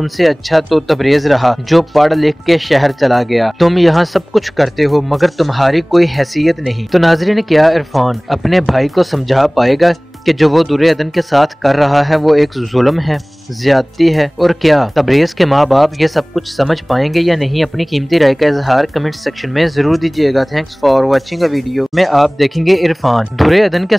तुमसे अच्छा तो तबरेज रहा, जो पढ़ लिख के शहर चला गया। तुम यहाँ सब कुछ करते हो, मगर तुम्हारी कोई हैसियत नहीं। तो नाजरी ने क्या इरफान अपने भाई को समझा पाएगा कि जो वो दुर्योधन के साथ कर रहा है, वो एक जुल्म है? ज्यादती है? और क्या? तबरेज के माँ बाप ये सब कुछ समझ पाएँगे या नहीं? अपनी कीमती राय का इजहार कमेंट सेक्शन में ज़रूर दीजिएगा। थैंक्स फॉर वॉचिंग वीडियो में आप देखेंगे इरफान। दुर्योधन के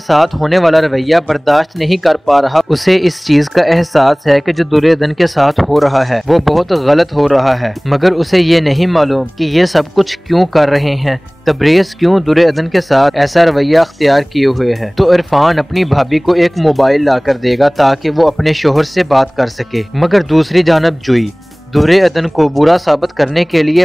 साथ होने वाला रवैया बर्दाश्त नहीं कर पा रहा। उसे इस चीज़ का एहसास है की जो दुर्योधन के साथ हो रहा है, वो बहुत गलत हो रहा है। मगर उसे ये नहीं मालूम की ये सब कुछ क्यूँ कर रहे हैं। तबरेज क्यों दुर्योधन के साथ ऐसा रवैया अख्तियार किए हुए है? तो इरफान अपनी भाभी को एक मोबाइल ला कर देगा ताकि वो अपने शोहर से बात कर सके। मगर दूसरी जानब जुई। दुरे अदन को बुरा साबित करने के लिए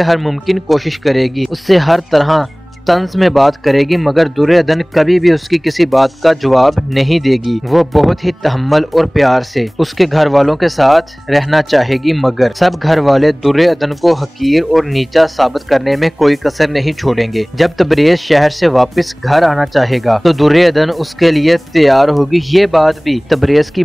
हर मुमकिन कोशिश करेगी। उससे हर तरह तंज में बात करेगी, मगर दुर्योधन कभी भी उसकी किसी बात का जवाब नहीं देगी। वो बहुत ही तहमल और प्यार से उसके घर वालों के साथ रहना चाहेगी, मगर सब घर वाले दुर्योधन को हकीर और नीचा साबित करने में कोई कसर नहीं छोड़ेंगे। जब तबरेज शहर से वापस घर आना चाहेगा तो दुर्योधन उसके लिए तैयार होगी। ये बात भी तबरेज की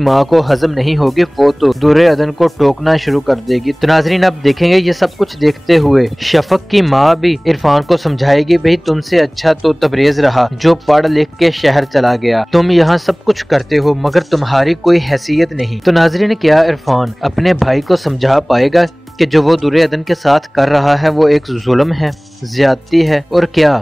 माँ को हजम नहीं होगी, वो तो दुर्योधन को टोकना शुरू कर देगी। तो नाजरीन अब देखेंगे ये सब कुछ देखते हुए, शफक की माँ भी इरफान को समझाएगी, भाई तुमसे अच्छा तो तबरेज रहा, जो पढ़ लिख के शहर चला गया। तुम यहाँ सब कुछ करते हो, मगर तुम्हारी कोई हैसियत नहीं। तो नाजरी ने क्या इरफान अपने भाई को समझा पाएगा कि जो वो दुर्योधन के साथ कर रहा है, वो एक जुल्म है? ज्यादती है? और क्या?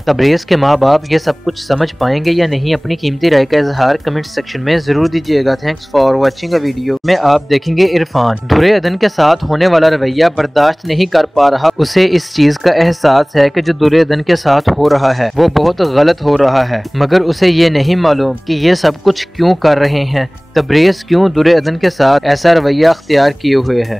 तबरेज के माँ बाप ये सब कुछ समझ पाएँगे या नहीं? अपनी कीमती राय का इजहार कमेंट सेक्शन में ज़रूर दीजिएगा। थैंक्स फॉर वॉचिंग वीडियो में आप देखेंगे इरफान। दुर्योधन के साथ होने वाला रवैया बर्दाश्त नहीं कर पा रहा। उसे इस चीज़ का एहसास है की जो दुर्योधन के साथ हो रहा है, वो बहुत गलत हो रहा है। मगर उसे ये नहीं मालूम की ये सब कुछ क्यूँ कर रहे हैं। तबरेज क्यों दुर्योधन के साथ ऐसा रवैया अख्तियार किए हुए है?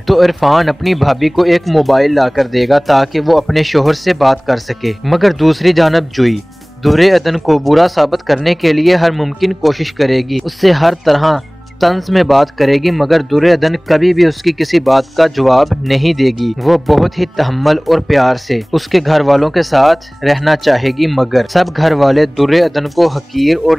तो इरफान अपनी भाभी को एक मोबाइल ला कर देगा ताकि वो अपने शोहर से बात कर सके। मगर दूसरी जानब जुई। दुरे अदन को बुरा साबित करने के लिए हर मुमकिन कोशिश करेगी। उससे हर तरह तंज में बात करेगी, मगर दुर्योधन कभी भी उसकी किसी बात का जवाब नहीं देगी। वो बहुत ही तहमल और प्यार से उसके घर वालों के साथ रहना चाहेगी, मगर सब घर वाले दुर्योधन को हकीर और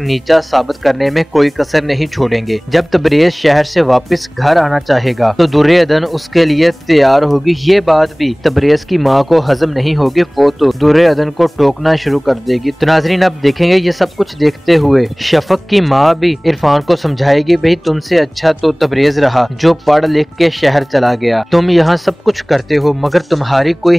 नीचा साबित करने में कोई कसर नहीं छोड़ेंगे। जब तबरेज शहर से वापस घर आना चाहेगा तो दुर्योधन उसके लिए तैयार होगी। ये बात भी तबरेज की माँ को हजम नहीं होगी, वो तो दुर्योधन को टोकना शुरू कर देगी। तो नाजरीन, अब देखेंगे ये सब कुछ देखते हुए, शफक की माँ भी इरफान को समझाएगी, भाई तुमसे अच्छा तो तबरेज रहा, जो पढ़ लिख के शहर चला गया। तुम यहाँ सब कुछ करते हो, मगर तुम्हारी कोई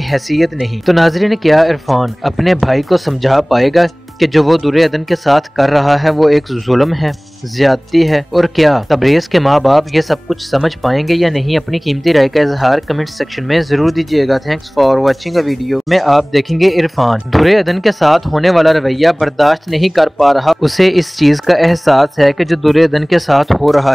हैसियत नहीं। तो नाजरी ने क्या इरफान अपने भाई को समझा पाएगा कि जो वो दुर्योधन के साथ कर रहा है, वो एक जुल्म है? ज्यादती है? और क्या? तबरेज के माँ बाप ये सब कुछ समझ पाएँगे या नहीं? अपनी कीमती राय का इजहार कमेंट सेक्शन में ज़रूर दीजिएगा। थैंक्स फॉर वॉचिंग वीडियो में आप देखेंगे इरफान। दुर्योधन के साथ होने वाला रवैया बर्दाश्त नहीं कर पा रहा। उसे इस चीज़ का एहसास है की जो दुर्योधन के साथ हो रहा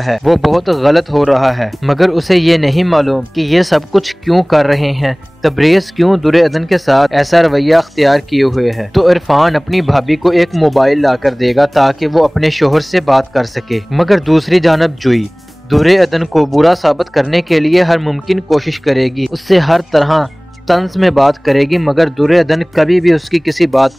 है, वो बहुत गलत हो रहा है। मगर उसे ये नहीं मालूम की ये सब कुछ क्यूँ कर रहे हैं। तबरेज क्यों दुर्योधन के साथ ऐसा रवैया अख्तियार किए हुए है? तो इरफान अपनी भाभी को एक मोबाइल ला कर देगा ताकि वो अपने शोहर से बात कर सके। मगर दूसरी जानब जुई। दुरे अदन को बुरा साबित करने के लिए हर मुमकिन कोशिश करेगी। उससे हर तरह तंज में बात करेगी, मगर दुर्योधन कभी भी उसकी किसी बात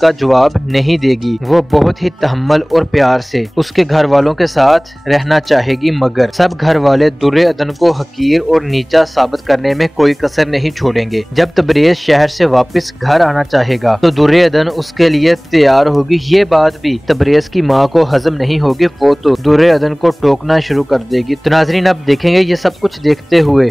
का जवाब नहीं देगी। वो बहुत ही तहमल और प्यार से उसके घर वालों के साथ रहना चाहेगी, मगर सब घर वाले दुर्योधन को हकीर और नीचा साबित करने में कोई कसर नहीं छोड़ेंगे। जब तबरेज शहर से वापस घर आना चाहेगा तो दुर्योधन उसके लिए तैयार होगी। ये बात भी तबरेज की माँ को हजम नहीं होगी, वो तो दुर्योधन को टोकना शुरू कर देगी। तो नाजरीन, अब देखेंगे ये सब कुछ देखते हुए,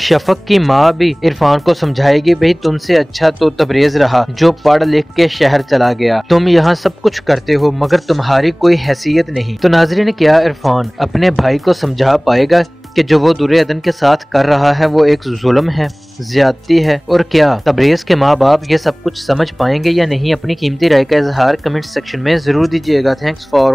शफक की माँ भी इरफान को समझाएगी, भाई तुमसे अच्छा तो तबरेज रहा, जो पढ़ लिख के शहर चला गया। तुम यहाँ सब कुछ करते हो, मगर तुम्हारी कोई हैसियत नहीं। तो नाजरी ने क्या इरफान अपने भाई को समझा पाएगा कि जो वो दुर्योधन के साथ कर रहा है, वो एक जुल्म है? ज्यादती है? और क्या? तबरेज के माँ बाप ये सब कुछ समझ पाएँगे या नहीं? अपनी कीमती राय का इजहार कमेंट सेक्शन में ज़रूर दीजिएगा। थैंक्स फॉर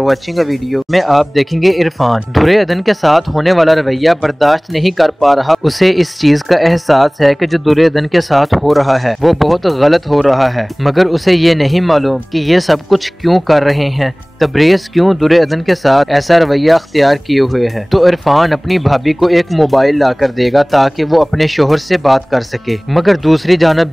वॉचिंग वीडियो में आप देखेंगे इरफान। दुरे अदन के साथ होने वाला रवैया बर्दाश्त नहीं कर पा रहा। उसे इस चीज़ का एहसास है की जो दुरे अदन के साथ हो रहा है, वो बहुत गलत हो रहा है। मगर उसे ये नहीं मालूम की ये सब कुछ क्यूँ कर रहे हैं। तब्रेज क्यों दुरे अदन के साथ ऐसा रवैया अख्तियार किए हुए है? तो इरफान अपनी भाभी को एक मोबाइल ला कर देगा ताकि वो अपने शोहर से बात कर सके। मगर दूसरी जानब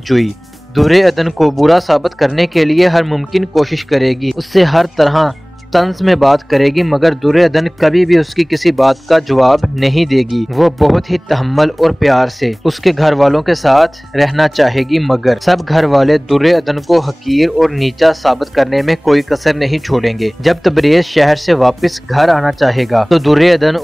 जुई। दुरे अदन को बुरा साबित करने के लिए हर मुमकिन कोशिश करेगी। उससे हर तरह तंज में बात करेगी, मगर दुर्योधन कभी भी उसकी किसी बात का जवाब नहीं देगी। वो बहुत ही तहमल और प्यार से उसके घर वालों के साथ रहना चाहेगी, मगर सब घर वाले दुर्योधन को हकीर और नीचा साबित करने में कोई कसर नहीं छोड़ेंगे। जब तबरेज शहर से वापस घर आना चाहेगा तो दुर्योधन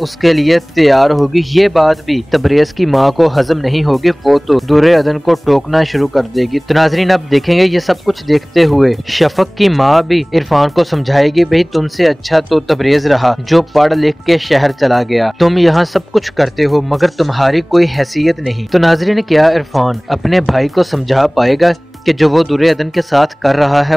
उसके लिए तैयार होगी। ये बात भी तबरेज की माँ को हजम नहीं होगी, वो तो दुर्योधन को टोकना शुरू कर देगी। तो नाजरीन, अब देखेंगे ये सब कुछ देखते हुए, शफक की माँ भी इरफान को समझाएगी, भाई तुमसे अच्छा तो तबरेज रहा, जो पढ़ लिख के शहर चला गया। तुम यहाँ सब कुछ करते हो, मगर तुम्हारी कोई हैसियत नहीं। तो नाजरी ने क्या इरफान अपने भाई को समझा पाएगा कि जो वो दुर्योधन के साथ कर रहा है,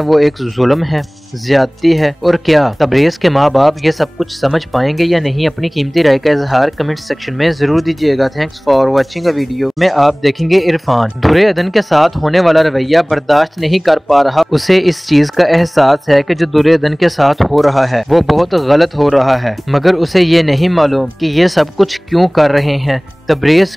वो एक जुल्म है? ज्यादती है? और क्या? तबरेज के माँ बाप ये सब कुछ समझ पाएँगे या नहीं? अपनी कीमती राय का इजहार कमेंट सेक्शन में ज़रूर दीजिएगा। थैंक्स फॉर वॉचिंग वीडियो में आप देखेंगे इरफान। दुरे अदन के साथ होने वाला रवैया बर्दाश्त नहीं कर पा रहा। उसे इस चीज़ का एहसास है कि जो दुरे अदन के साथ हो रहा है, वो बहुत गलत हो रहा है। मगर उसे ये नहीं मालूम कि ये सब कुछ क्यों कर रहे हैं। तबरेज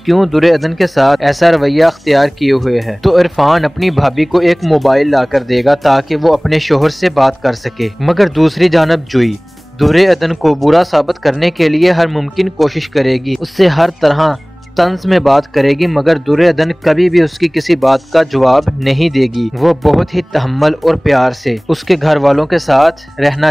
क्यों दुरे अदन के साथ ऐसा रवैया अख्तियार किए हुए है? तो इरफान अपनी भाभी को एक मोबाइल ला कर देगा ताकि वो अपने शोहर से बात कर सके। मगर दूसरी जानब जुई। दुरे अदन को बुरा साबित करने के लिए हर मुमकिन कोशिश करेगी। उससे हर तरह तंज में बात करेगी, मगर दुर्योधन कभी भी उसकी किसी बात का जवाब नहीं देगी। वो बहुत ही तहमल और प्यार से उसके घर वालों के साथ रहना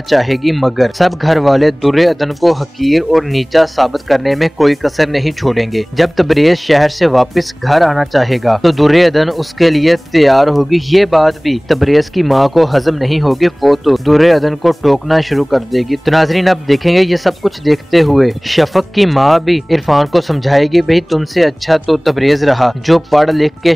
चाहेगी, मगर सब घर वाले दुर्योधन को हकीर और नीचा साबित करने में कोई कसर नहीं छोड़ेंगे। जब तबरेज शहर से वापस घर आना चाहेगा तो दुर्योधन उसके लिए तैयार होगी। ये बात भी तबरेज की माँ को हजम नहीं होगी, वो तो दुर्योधन को टोकना शुरू कर देगी। तो नाजरीन, अब देखेंगे ये सब कुछ देखते हुए, शफक की माँ भी इरफान को समझाएगी, भाई तुमसे अच्छा तो तबरेज रहा, जो पढ़ लिख के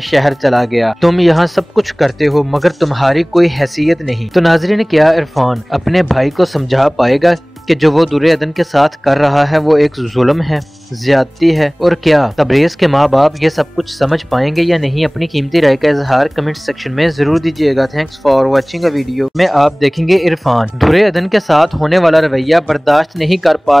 शहर चला गया। तुम यहाँ सब कुछ करते हो, मगर तुम्हारी कोई हैसियत नहीं। तो नाजरी ने क्या इरफान अपने भाई को समझा पाएगा कि जो वो दुर्योधन के साथ कर रहा है, वो एक जुल्म है? ज्यादती है? और क्या? तबरेज के माँ बाप ये सब कुछ समझ पाएँगे या नहीं? अपनी कीमती राय का इजहार कमेंट सेक्शन में ज़रूर दीजिएगा। थैंक्स फॉर वॉचिंग वीडियो में आप देखेंगे इरफान। दुरे अदन के साथ होने वाला रवैया बर्दाश्त नहीं कर पा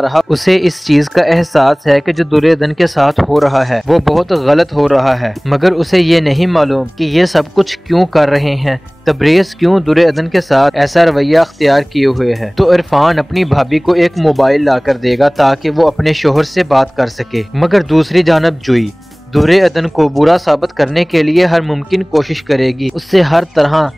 रहा। उसे इस चीज़ का एहसास है कि जो दुरे अदन के साथ हो रहा है, वो बहुत गलत हो रहा है। मगर उसे ये नहीं मालूम कि ये सब कुछ क्यों कर रहे हैं। तबरेज क्यों दुरे अदन के साथ ऐसा रवैया अख्तियार किए हुए है? तो इरफान अपनी भाभी को एक मोबाइल ला कर देगा ताकि वो अपने शोहर से बात कर सके। मगर दूसरी जानब जुई। दुरे अदन को बुरा साबित करने के लिए हर मुमकिन कोशिश करेगी। उससे हर तरह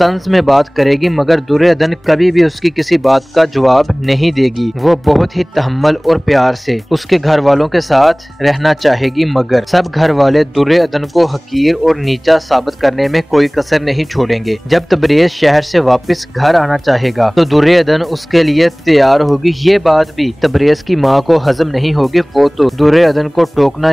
तंज में बात करेगी, मगर दुर्योधन कभी भी उसकी किसी बात का जवाब नहीं देगी। वो बहुत ही तहमल और प्यार से उसके घर वालों के साथ रहना चाहेगी, मगर सब घर वाले दुर्योधन को हकीर और नीचा साबित करने में कोई कसर नहीं छोड़ेंगे। जब तबरेज शहर से वापस घर आना चाहेगा तो दुर्योधन उसके लिए तैयार होगी। ये बात भी तबरेज की माँ को हजम नहीं होगी, वो तो दुर्योधन को टोकना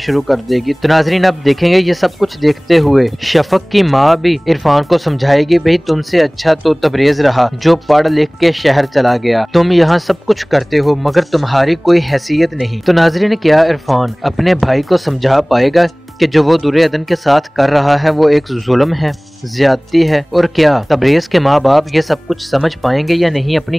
शुरू कर देगी। तो नाजरीन, अब देखेंगे ये सब कुछ देखते हुए, शफक की माँ भी इरफान को समझाएगी, भाई तुमसे अच्छा तो तबरेज रहा, जो पढ़ लिख के शहर चला गया। तुम यहाँ सब कुछ करते हो, मगर तुम्हारी कोई हैसियत नहीं। तो नाजरी ने क्या इरफान अपने भाई को समझा पाएगा कि जो वो दुर्योधन के साथ कर रहा है, वो एक जुल्म है? ज्यादती है? और क्या? तबरेज के माँ बाप ये सब कुछ समझ पाएँगे या नहीं? अपनी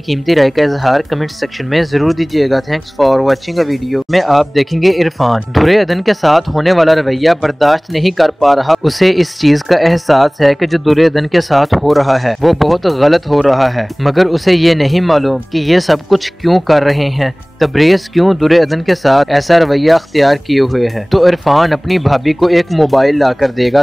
कीमती राय का इजहार कमेंट सेक्शन में ज़रूर दीजिएगा। थैंक्स फॉर वॉचिंग वीडियो में आप देखेंगे इरफान। दुरे अदन के साथ होने वाला रवैया बर्दाश्त नहीं कर पा रहा। उसे इस चीज़ का एहसास है कि जो दुर्योधन के साथ हो रहा है, वो बहुत गलत हो रहा है। मगर उसे ये नहीं मालूम कि ये सब कुछ क्यों कर रहे हैं। तबरेज क्यों दुर्योधन के साथ ऐसा रवैया अख्तियार किए हुए है? तो इरफान अपनी भाभी को एक मोबाइल ला कर देगा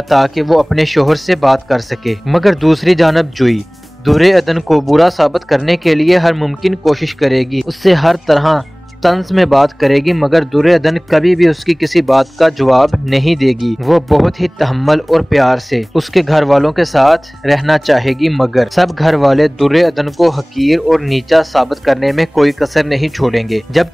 ताकि वो अपने शोहर से बात कर सके। मगर दूसरी जानब जुई। दुरे अदन को बुरा साबित करने के लिए हर मुमकिन कोशिश करेगी। उससे हर तरह तंज में बात करेगी, मगर दुर्योधन कभी भी उसकी किसी बात का जवाब नहीं देगी। वो बहुत ही तहमल और प्यार से उसके घर वालों के साथ रहना चाहेगी, मगर सब घर वाले दुर्योधन को हकीर और नीचा साबित करने में कोई कसर नहीं छोड़ेंगे। जब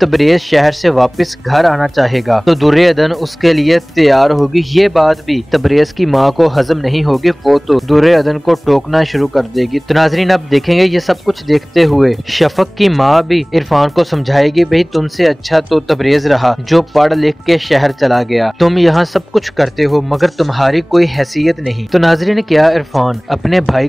तबरेज शहर से वापस घर आना चाहेगा तो दुर्योधन उसके लिए तैयार होगी। ये बात भी तबरेज की माँ को हजम नहीं होगी, वो तो दुर्योधन को टोकना शुरू कर देगी। तो नाजरीन, अब देखेंगे ये सब कुछ देखते हुए, शफक की माँ भी इरफान को समझाएगी, भाई तुमसे अच्छा तो तबरेज रहा, जो पढ़ लिख के शहर चला गया। तुम यहाँ सब कुछ करते हो, मगर तुम्हारी कोई हैसियत नहीं। तो नाजरी ने क्या इरफान अपने भाई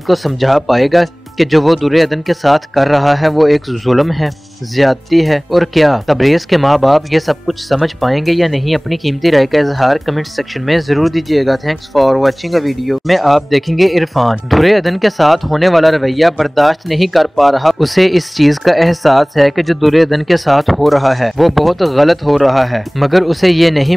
को समझा पाएगा कि जो वो दुर्योधन के साथ कर रहा है, वो एक जुल्म है? ज्यादती है? और क्या? तबरेज के माँ बाप ये सब कुछ समझ पाएँगे या नहीं? अपनी कीमती राय का इजहार कमेंट सेक्शन में ज़रूर दीजिएगा। थैंक्स फॉर वॉचिंग वीडियो में आप देखेंगे इरफान। दुर्योधन के साथ होने वाला रवैया बर्दाश्त नहीं कर पा रहा। उसे इस चीज़ का एहसास है की जो दुर्योधन के साथ हो रहा है, वो बहुत गलत हो रहा है। मगर उसे ये नहीं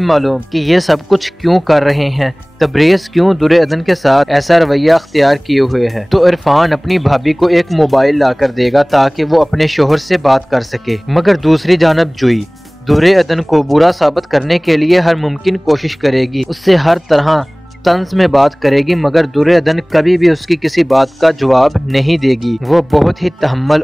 मालूम की ये सब कुछ क्यूँ कर रहे हैं। तब्रेज क्यों दुर्योधन के साथ ऐसा रवैया अख्तियार किए हुए है? तो इरफान अपनी भाभी को एक मोबाइल ला कर देगा ताकि वो अपने शोहर से बात कर सके। मगर दूसरी जानब जुई। दुरे अदन को बुरा साबित करने के लिए हर मुमकिन कोशिश करेगी। उससे हर तरह तंज में बात करेगी, मगर दुर्योधन कभी भी उसकी किसी बात का जवाब नहीं देगी। वो बहुत ही तहमल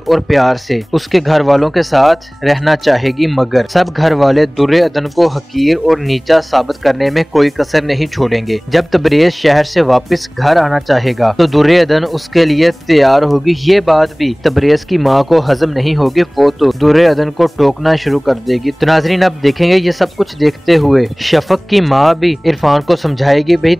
और प्यार से उसके घर वालों के साथ रहना चाहेगी, मगर सब घर वाले दुर्योधन को हकीर और नीचा साबित करने में कोई कसर नहीं छोड़ेंगे। जब तबरेज शहर से वापस घर आना चाहेगा तो दुर्योधन उसके लिए तैयार होगी। ये बात भी तबरेज की माँ को हजम नहीं होगी, वो तो दुर्योधन को टोकना शुरू कर देगी। तो नाजरीन, अब देखेंगे ये सब कुछ देखते हुए, शफक की माँ भी इरफान को समझाएगी, भाई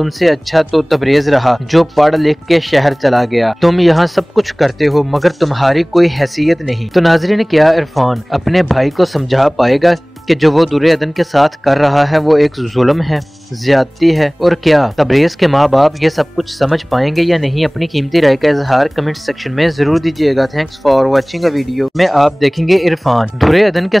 तुमसे अच्छा तो तबरेज रहा, जो पढ़ लिख के शहर चला गया। तुम यहाँ सब कुछ करते हो, मगर तुम्हारी कोई हैसियत नहीं। तो नाजरी ने क्या इरफान अपने भाई को समझा पाएगा कि जो वो दुर्योधन के साथ कर रहा है, वो एक जुल्म है? ज्यादती है? और क्या? तबरेज के माँ बाप ये सब कुछ समझ पाएँगे या नहीं? अपनी कीमती राय का इजहार कमेंट सेक्शन में ज़रूर दीजिएगा। थैंक्स फॉर वॉचिंग वीडियो में आप देखेंगे इरफान। दुर्योधन के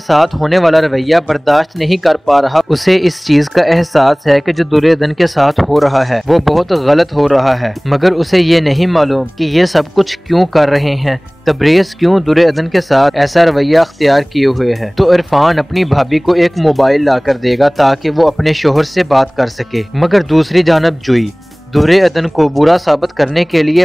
साथ होने वाला रवैया बर्दाश्त नहीं कर पा रहा। उसे इस चीज़ का एहसास है की जो दुर्योधन के साथ हो रहा है, वो बहुत गलत हो रहा है। मगर उसे ये नहीं मालूम की ये सब कुछ क्यूँ कर रहे हैं। तबरेज क्यों दुर्योधन के साथ ऐसा रवैया अख्तियार किए हुए है? तो इरफान अपनी भाभी को एक मोबाइल ला कर देगा ताकि वो अपने शोहर से बात कर सके। मगर दूसरी जानब जुई। दुरे अदन को बुरा साबित करने के लिए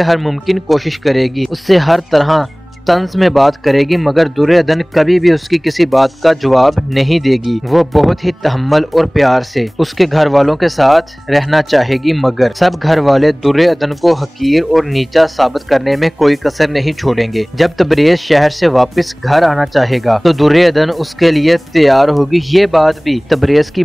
हर मुमकिन कोशिश करेगी। उससे हर तरह तंज में बात करेगी, मगर दुर्योधन कभी भी उसकी किसी बात का जवाब नहीं देगी। वो बहुत ही तहमल और प्यार से उसके घर वालों के साथ रहना चाहेगी, मगर सब घर वाले दुर्योधन को हकीर और नीचा साबित करने में कोई कसर नहीं छोड़ेंगे। जब तबरेज शहर से वापस घर आना चाहेगा तो दुर्योधन उसके लिए तैयार होगी। ये बात भी तबरेज की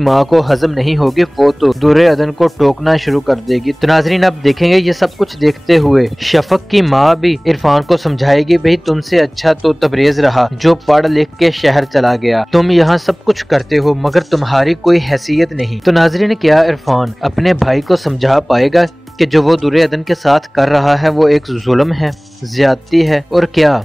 माँ को हजम नहीं होगी, वो तो दुर्योधन को टोकना शुरू कर देगी। तो नाजरीन, अब देखेंगे ये सब कुछ देखते हुए, शफक की माँ भी इरफान को समझाएगी, भाई तुमसे अच्छा तो तबरेज रहा, जो पढ़ लिख के शहर चला गया। तुम यहाँ सब कुछ करते हो, मगर तुम्हारी कोई हैसियत नहीं। तो नाजरी ने क्या इरफान अपने भाई को समझा पाएगा कि जो वो दुर्योधन के साथ कर रहा है, वो एक जुल्म है? ज्यादती है? और क्या?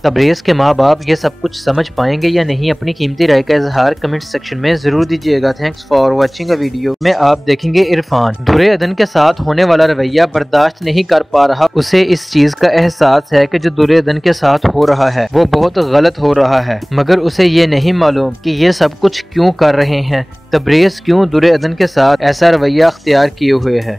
तबरेज के माँ बाप ये सब कुछ समझ पाएँगे या नहीं? अपनी कीमती राय का इजहार कमेंट सेक्शन में ज़रूर दीजिएगा। थैंक्स फॉर वॉचिंग वीडियो में आप देखेंगे इरफान। दुर्योधन के साथ होने वाला रवैया बर्दाश्त नहीं कर पा रहा। उसे इस चीज़ का एहसास है की जो दुर्योधन के साथ हो रहा है, वो बहुत गलत हो रहा है। मगर उसे ये नहीं मालूम की ये सब कुछ क्यूँ कर रहे हैं। तबरेज क्यों दुर्योधन के साथ ऐसा रवैया अख्तियार किए हुए है?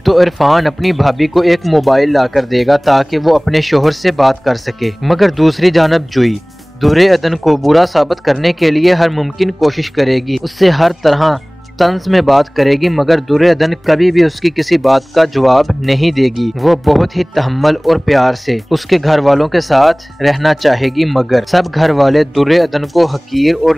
तो इरफान अपनी भाभी को एक मोबाइल ला कर देगा ताकि वो अपने शोहर से बात कर सके। मगर दूसरी जानब जुई। दुरे अदन को बुरा साबित करने के लिए हर मुमकिन कोशिश करेगी। उससे हर तरह तंज में बात करेगी, मगर दुर्योधन कभी भी उसकी किसी बात का जवाब नहीं देगी। वो बहुत ही तहमल और प्यार से उसके घर वालों के साथ रहना चाहेगी, मगर सब घर वाले दुर्योधन को हकीर और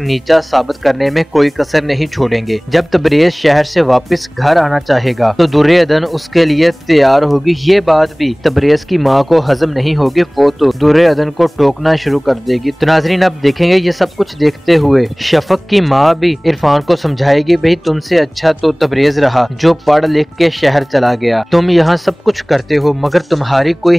नीचा साबित करने में कोई कसर नहीं छोड़ेंगे। जब तबरेज शहर से वापस घर आना चाहेगा तो दुर्योधन उसके लिए तैयार होगी। ये बात भी तबरेज की माँ को हजम नहीं होगी, वो तो दुर्योधन को टोकना शुरू कर देगी। तो नाजरीन, अब देखेंगे ये सब कुछ देखते हुए, शफक की माँ भी इरफान को समझाएगी, भाई तुमसे अच्छा तो तबरेज रहा, जो पढ़ लिख के शहर चला गया। तुम यहाँ सब कुछ करते हो, मगर तुम्हारी कोई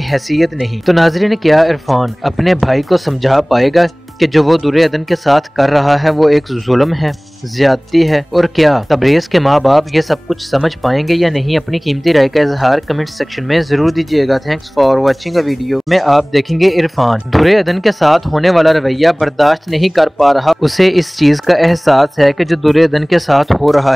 हैसियत नहीं। तो नाजरी ने क्या इरफान अपने भाई को समझा पाएगा कि जो वो दुर्योधन के साथ कर रहा है, वो एक जुल्म है? ज्यादती है? और क्या? तबरेज के माँ बाप ये सब कुछ समझ पाएँगे या नहीं? अपनी कीमती राय का इजहार कमेंट सेक्शन में ज़रूर दीजिएगा। थैंक्स फॉर वॉचिंग वीडियो में आप देखेंगे इरफान। दुरे अदन के साथ होने वाला रवैया बर्दाश्त नहीं कर पा रहा। उसे इस चीज़ का एहसास है कि जो दुरे अदन के साथ हो रहा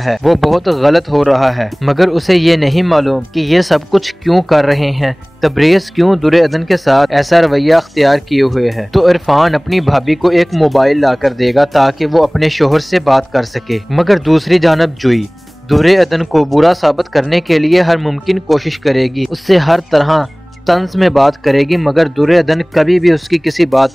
है, वो बहुत गलत हो रहा है। मगर उसे ये नहीं मालूम कि ये सब कुछ क्यों कर रहे हैं। तब्रेज क्यों दुरे अदन के साथ ऐसा रवैया अख्तियार किए हुए है? तो इरफान अपनी भाभी को एक मोबाइल ला कर देगा ताकि वो अपने शोहर से बात कर सके। मगर दूसरी जानब जुई। दुरे अदन को बुरा साबित करने के लिए हर मुमकिन कोशिश करेगी। उससे हर तरह तंज में बात करेगी, मगर दुर्योधन कभी भी उसकी किसी बात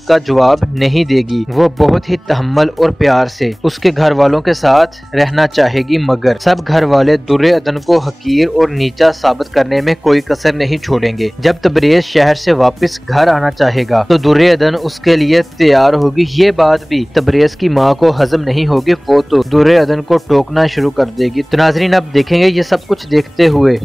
का जवाब नहीं देगी। वो बहुत ही तहमल और प्यार से उसके घर वालों के साथ रहना चाहेगी, मगर सब घर वाले दुर्योधन को हकीर और नीचा साबित करने में कोई कसर नहीं छोड़ेंगे। जब तबरेज शहर से वापस घर आना चाहेगा तो दुर्योधन उसके लिए तैयार होगी। ये बात भी तबरेज की माँ को हजम नहीं होगी, वो तो दुर्योधन को टोकना शुरू कर देगी। तो नाजरीन अब देखेंगे ये सब कुछ देखते हुए,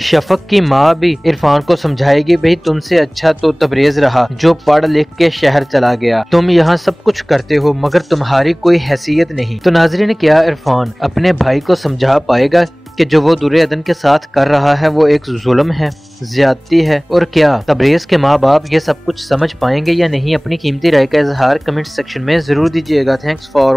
शफक की माँ भी इरफान को समझाएगी, भाई तुमसे अच्छा तो तबरेज रहा, जो पढ़ लिख के शहर चला गया। तुम यहाँ सब कुछ करते हो, मगर तुम्हारी कोई हैसियत नहीं। तो नाजरीन, क्या इरफान अपने भाई को समझा पाएगा कि जो वो दुर्योधन के साथ कर रहा है, वो एक जुल्म है, ज्यादती है? और क्या तबरेज के माँ बाप ये सब कुछ समझ पाएँगे या नहीं? अपनी कीमती राय का इजहार कमेंट सेक्शन में ज़रूर दीजिएगा। Thanks for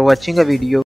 watching a video